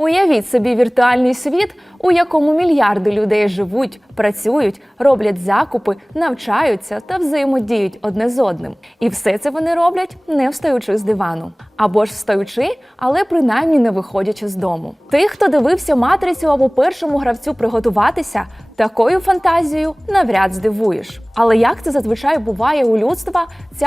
Уявіть собі віртуальний світ, у якому мільярди людей живуть, працюють, роблять закупи, навчаються та взаємодіють одне з одним. І все це вони роблять не встаючи з дивану. Або ж встаючи, але принаймні не виходячи з дому. Тих, хто дивився матрицю або першому гравцю приготуватися, такою фантазією навряд здивуєш. Але як це зазвичай буває у людства, ця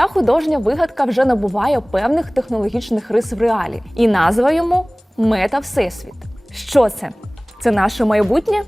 художня вигадка вже набуває певних технологічних рис в реалі. І назва йому мета Всесвіт. Що це? Це наше майбутнє?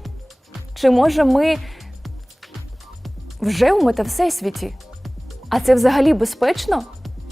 Чи може ми вже у мета Всесвіті? А це взагалі безпечно?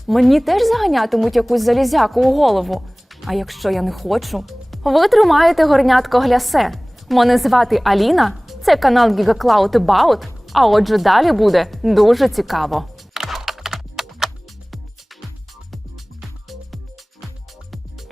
Мені теж заганятимуть якусь залізяку у голову. А якщо я не хочу? Ви тримаєте горнятко глясе. Мене звати Аліна, це канал About, а отже далі буде дуже цікаво.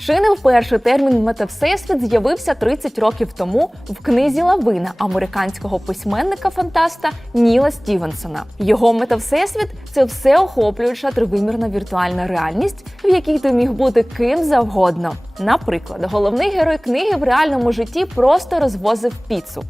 Чи не вперше термін метавсесвіт з'явився 30 років тому в книзі Лавина американського письменника-фантаста Ніла Стівенсона. Його метавсесвіт це всеохоплююча тривимірна віртуальна реальність, в якій ти міг бути ким завгодно. Наприклад, головний герой книги в реальному житті просто розвозив піцу.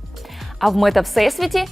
А в метавсесвіті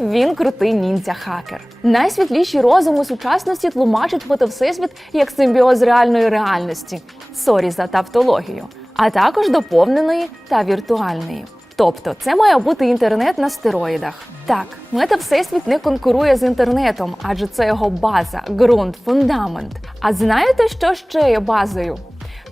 він крутий ніндзя-хакер. Найсвітліші розуми сучасності тлумачать метавсесвіт як симбіоз реальної реальності. Сорі за тавтологію, а також доповненої та віртуальної. Тобто, це має бути інтернет на стероїдах. Так, метавсесвіт не конкурує з інтернетом, адже це його база, ґрунт, фундамент. А знаєте, що ще є базою?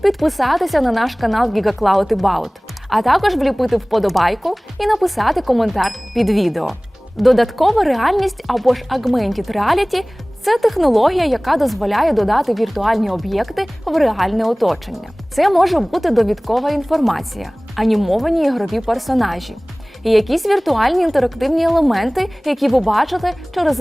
Підписатися на наш канал GigaCloud About, а також вліпити вподобайку і написати коментар під відео. Додаткова реальність або ж Augmented Reality – це технологія, яка дозволяє додати віртуальні об'єкти в реальне оточення. Це може бути довідкова інформація, анімовані ігрові персонажі, і якісь віртуальні інтерактивні елементи, які ви бачите через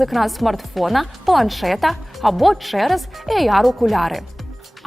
екран смартфона, планшета або через AR-окуляри.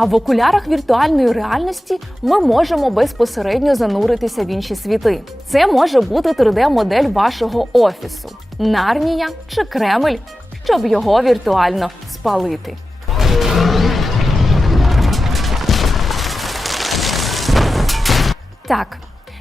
А в окулярах віртуальної реальності ми можемо безпосередньо зануритися в інші світи. Це може бути 3D-модель вашого офісу, Нарнія чи Кремль, щоб його віртуально спалити. Так,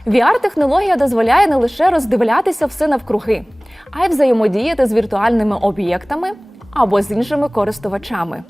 VR-технологія дозволяє не лише роздивлятися все навкруги, а й взаємодіяти з віртуальними об'єктами або з іншими користувачами.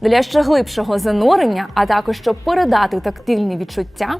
Для ще глибшого занурення, а також щоб передати тактильні відчуття,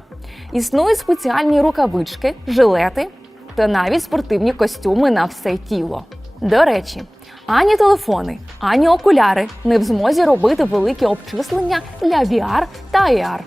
існують спеціальні рукавички, жилети та навіть спортивні костюми на все тіло. До речі, ані телефони, ані окуляри не в змозі робити великі обчислення для VR та AR.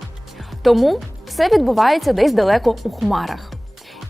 Тому все відбувається десь далеко у хмарах.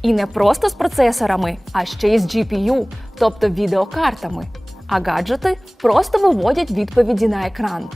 І не просто з процесорами, а ще й з GPU, тобто відеокартами. А гаджети просто виводять відповіді на екран.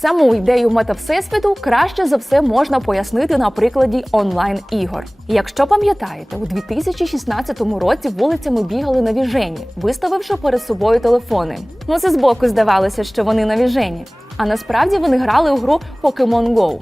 Саму ідею метавсесвіту краще за все можна пояснити на прикладі онлайн-ігор. Якщо пам'ятаєте, у 2016 році вулицями бігали навіжені, виставивши перед собою телефони. Ну це збоку здавалося, що вони навіжені. А насправді вони грали у гру Pokemon Go.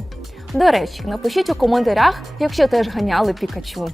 До речі, напишіть у коментарях, якщо теж ганяли Пікачу.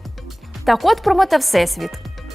Так от про метавсесвіт.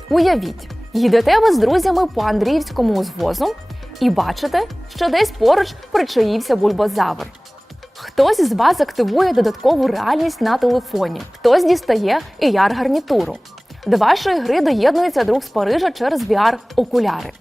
Уявіть, їдете ви з друзями по Андріївському узвозу і бачите, що десь поруч причаївся бульбозавр. Хтось з вас активує додаткову реальність на телефоні, хтось дістає AR-гарнітуру. До вашої гри доєднується друг з Парижа через VR-окуляри.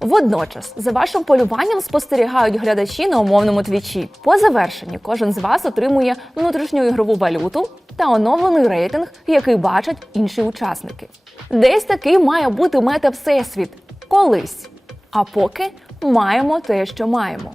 Водночас, за вашим полюванням спостерігають глядачі на умовному твічі. По завершенні кожен з вас отримує внутрішню ігрову валюту та оновлений рейтинг, який бачать інші учасники. Десь такий має бути мета Всесвіт колись. А поки маємо те, що маємо.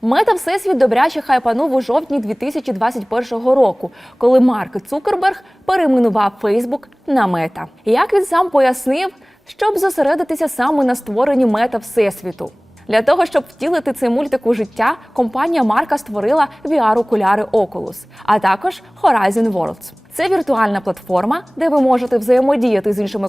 Мета Всесвіт добряче хайпанув у жовтні 2021 року, коли Марк Цукерберг перейменував Фейсбук на мета. Як він сам пояснив, щоб зосередитися саме на створенні мета Всесвіту. Для того, щоб втілити цей мультик у життя, компанія Марка створила VR-окуляри Oculus, а також Horizon Worlds. Це віртуальна платформа, де ви можете взаємодіяти з іншими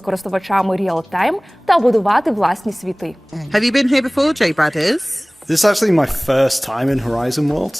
користувачами реал-тайм та будувати власні світи. Have you been here before, Jay Bradders? This is actually my first time in Horizon World.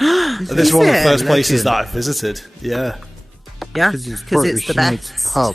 this is one of the first places that I've visited. Yeah. Yeah, Because it's the best. pub.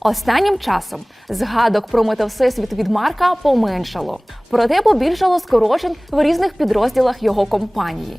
Останнім часом згадок про метавсесвіт від Марка поменшало, проте побільшало скорочень в різних підрозділах його компанії.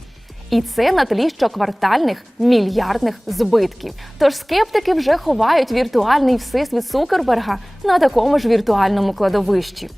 І це на тлі щоквартальних мільярдних збитків. Тож скептики вже ховають віртуальний всесвіт Цукерберга на такому ж віртуальному кладовищі.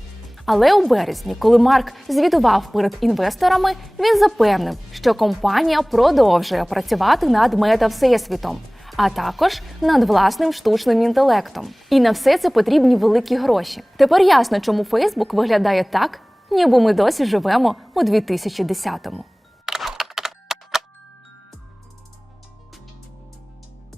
Але у березні, коли Марк звітував перед інвесторами, він запевнив, що компанія продовжує працювати над мета-всесвітом, а також над власним штучним інтелектом. І на все це потрібні великі гроші. Тепер ясно, чому Фейсбук виглядає так, ніби ми досі живемо у 2010-му.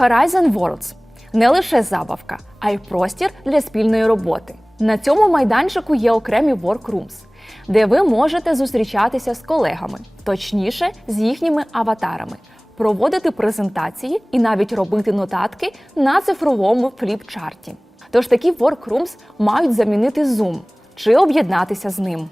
Horizon Worlds – не лише забавка, а й простір для спільної роботи. На цьому майданчику є окремі workrooms, де ви можете зустрічатися з колегами, точніше, з їхніми аватарами, проводити презентації і навіть робити нотатки на цифровому фліпчарті. Тож такі workrooms мають замінити Zoom чи об'єднатися з ним.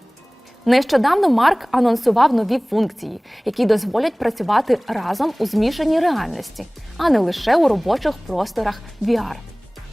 Нещодавно Марк анонсував нові функції, які дозволять працювати разом у змішаній реальності, а не лише у робочих просторах VR.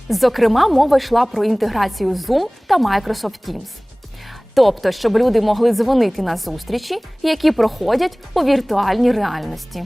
Зокрема, мова йшла про інтеграцію Zoom та Microsoft Teams. Тобто, щоб люди могли дзвонити на зустрічі, які проходять у віртуальній реальності.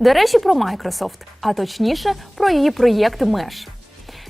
До речі, про Microsoft, а точніше про її проєкт Mesh.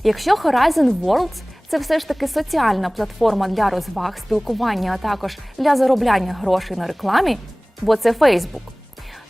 Якщо Horizon Worlds це все ж таки соціальна платформа для розваг, спілкування, а також для заробляння грошей на рекламі, бо це Facebook,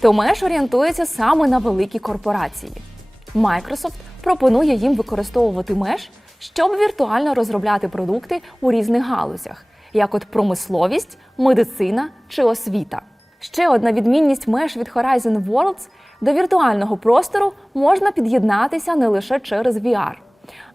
то Mesh орієнтується саме на великі корпорації. Microsoft пропонує їм використовувати Mesh, щоб віртуально розробляти продукти у різних галузях, як от промисловість, медицина чи освіта. Ще одна відмінність Mesh від Horizon Worlds – до віртуального простору можна під'єднатися не лише через VR,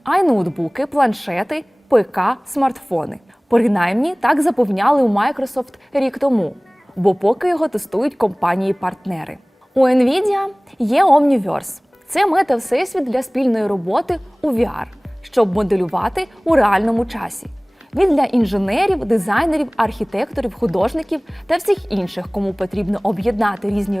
а й ноутбуки, планшети, ПК, смартфони. Принаймні так запевняли у Microsoft рік тому, бо поки його тестують компанії-партнери. У Nvidia є Omniverse. Це мета-всесвіт для спільної роботи у VR, щоб моделювати у реальному часі. Він для інженерів, дизайнерів, архітекторів, художників та всіх інших, кому потрібно об'єднати різні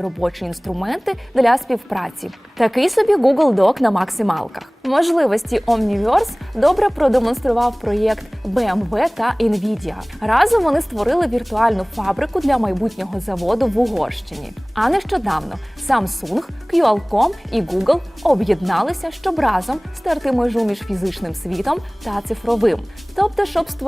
робочі інструменти для співпраці. Такий собі Google Doc на максималках. Можливості Omniverse добре продемонстрував проєкт BMW та Nvidia. Разом вони створили віртуальну фабрику для майбутнього заводу в Угорщині. А нещодавно Samsung, Qualcomm і Google об'єдналися, щоб разом стерти межу між фізичним світом та цифровим, тобто, щоб створити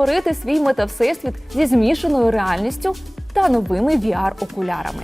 свій метавсесвіт зі змішаною реальністю та новими VR-окулярами.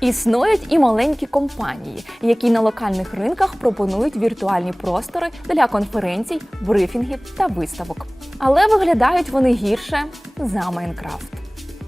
Існують і маленькі компанії, які на локальних ринках пропонують віртуальні простори для конференцій, брифінгів та виставок. Але виглядають вони гірше за Майнкрафт.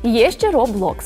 Є ще Roblox.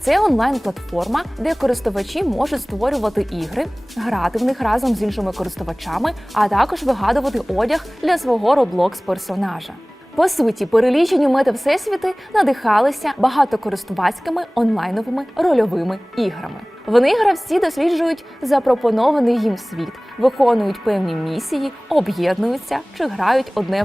Це онлайн-платформа, де користувачі можуть створювати ігри, грати в них разом з іншими користувачами, а також вигадувати одяг для свого Roblox персонажа. По суті, перелічені мета-всесвіти надихалися багатокористувацькими онлайновими рольовими іграми. В них гравці досліджують запропонований їм світ, виконують певні місії, об'єднуються чи грають одне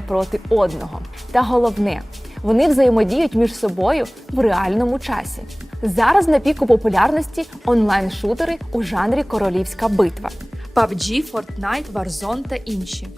проти одного. Та головне, вони взаємодіють між собою в реальному часі. Зараз на піку популярності онлайн-шутери у жанрі Королівська битва. PUBG, Fortnite, Warzone та інші.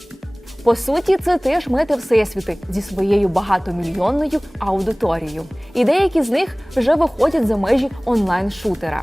По суті, це теж мети всесвіти зі своєю багатомільйонною аудиторією. І деякі з них вже виходять за межі онлайн-шутера.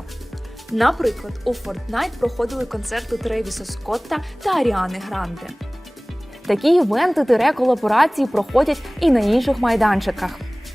Наприклад, у Fortnite проходили концерти Тревіса Скотта та Аріани Гранде. Такі івенти тире колаборації проходять і на інших майданчиках.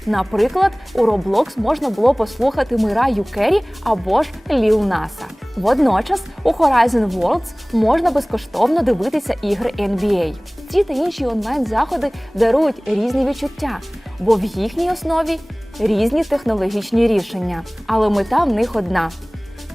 Наприклад, у Roblox можна було послухати Мираю Керрі або ж Ліл Наса. Водночас у Horizon Worlds можна безкоштовно дивитися ігри NBA. Ці та інші онлайн-заходи дарують різні відчуття, бо в їхній основі різні технологічні рішення. Але мета в них одна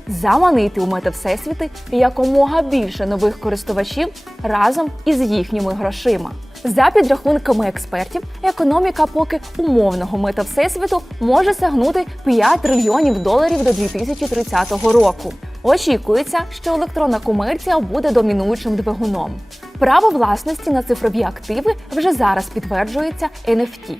заманити у мета-всесвіти якомога більше нових користувачів разом із їхніми грошима. За підрахунками експертів, економіка поки умовного мета-всесвіту може сягнути 5 трильйонів доларів до 2030 року. Очікується, що електронна комерція буде домінуючим двигуном. Право власності на цифрові активи вже зараз підтверджується NFT.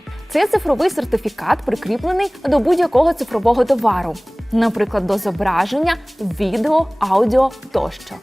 Це цифровий сертифікат, прикріплений до будь-якого цифрового товару, наприклад, до зображення, відео, аудіо тощо.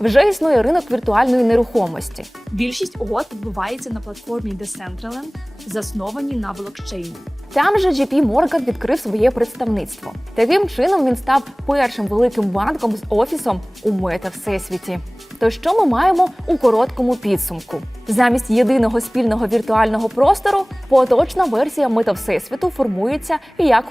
Вже існує ринок віртуальної нерухомості. Більшість угод відбувається на платформі Decentraland, заснованій на блокчейні. Там же JP Morgan відкрив своє представництво. Таким чином він став першим великим банком з офісом у мета всесвіті. То що ми маємо у короткому підсумку? Замість єдиного спільного віртуального простору поточна версія мета всесвіту формується як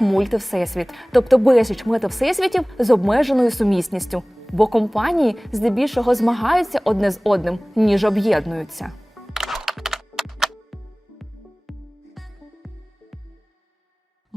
мультивсесвіт, тобто безліч мета-всесвітів з обмеженою сумісністю. Бо компанії здебільшого змагаються одне з одним, ніж об'єднуються.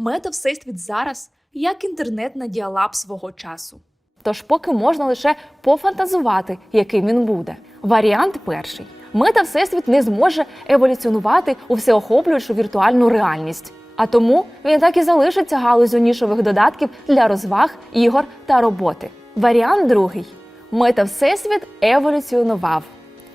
Мета Всесвіт зараз як інтернет на діалаб свого часу. Тож поки можна лише пофантазувати, яким він буде. Варіант перший. Мета Всесвіт не зможе еволюціонувати у всеохоплюючу віртуальну реальність. А тому він так і залишиться галузю нішових додатків для розваг, ігор та роботи. Варіант другий. Мета Всесвіт еволюціонував.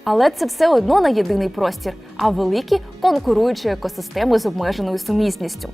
Але це все одно не єдиний простір, а великі конкуруючі екосистеми з обмеженою сумісністю,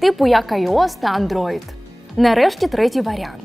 типу як iOS та Android. Нарешті третій варіант.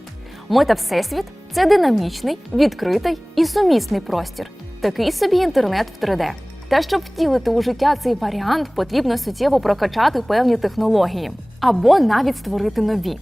Мета Всесвіт це динамічний, відкритий і сумісний простір, такий собі інтернет в 3D. Та щоб втілити у життя цей варіант, потрібно суттєво прокачати певні технології або навіть створити нові.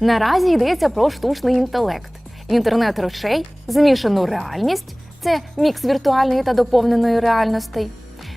Наразі йдеться про штучний інтелект, інтернет речей, змішану реальність це мікс віртуальної та доповненої реальностей.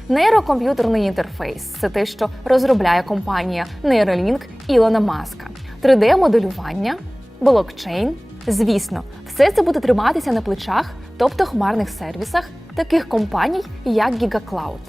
Нейрокомп'ютерний інтерфейс це те, що розробляє компанія Neuralink Ілона Маска, 3D-моделювання, блокчейн. Звісно, все це буде триматися на плечах, тобто хмарних сервісах таких компаній, як GigaCloud.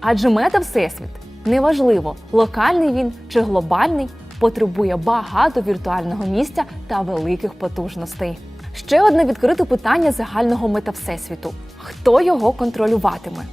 Адже мета Всесвіт неважливо, локальний він чи глобальний, потребує багато віртуального місця та великих потужностей. Ще одне відкрите питання загального мета Всесвіту: хто його контролюватиме?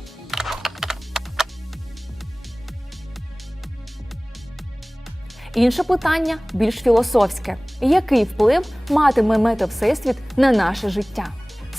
Інше питання більш філософське: який вплив матиме мета Всесвіт на наше життя?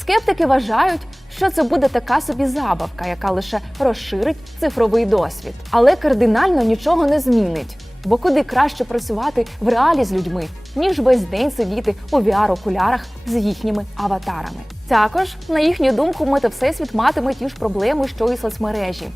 Скептики вважають, що це буде така собі забавка, яка лише розширить цифровий досвід, але кардинально нічого не змінить. Бо куди краще працювати в реалі з людьми, ніж весь день сидіти у VR-окулярах з їхніми аватарами. Також, на їхню думку, мета Всесвіт матиме ті ж проблеми, що і соцмережі.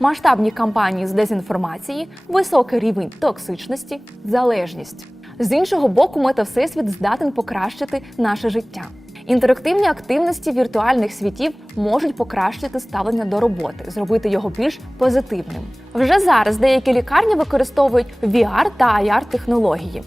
Масштабні кампанії з дезінформації, високий рівень токсичності, залежність. З іншого боку, мета Всесвіт здатен покращити наше життя. Інтерактивні активності віртуальних світів можуть покращити ставлення до роботи, зробити його більш позитивним. Вже зараз деякі лікарні використовують VR та AR технології.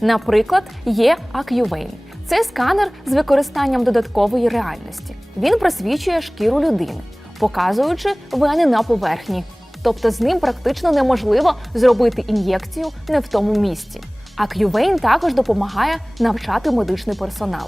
Наприклад, є Acuvane. Це сканер з використанням додаткової реальності. Він просвічує шкіру людини, показуючи вени на поверхні. Тобто з ним практично неможливо зробити ін'єкцію не в тому місці. Acuvane також допомагає навчати медичний персонал.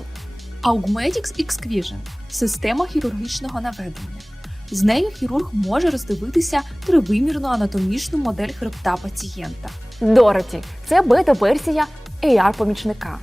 Augmetics X-Vision – система хірургічного наведення. З нею хірург може роздивитися тривимірну анатомічну модель хребта пацієнта. Дороті це бета-версія AR-помічника.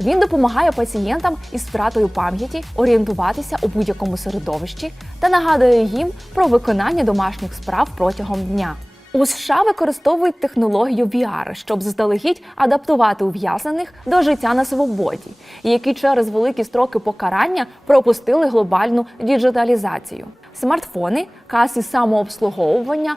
Він допомагає пацієнтам із втратою пам'яті орієнтуватися у будь-якому середовищі та нагадує їм про виконання домашніх справ протягом дня. У США використовують технологію VR, щоб заздалегідь адаптувати ув'язнених до життя на свободі, які через великі строки покарання пропустили глобальну діджиталізацію. Смартфони, каси самообслуговування,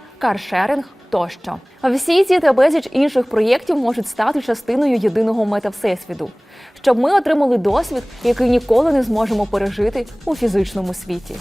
каршеринг тощо. Всі ці та безліч інших проєктів можуть стати частиною єдиного мета всесвіту, щоб ми отримали досвід, який ніколи не зможемо пережити у фізичному світі.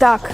Так,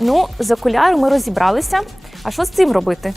ну, з окуляром ми розібралися. А що з цим робити?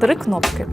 Три кнопки.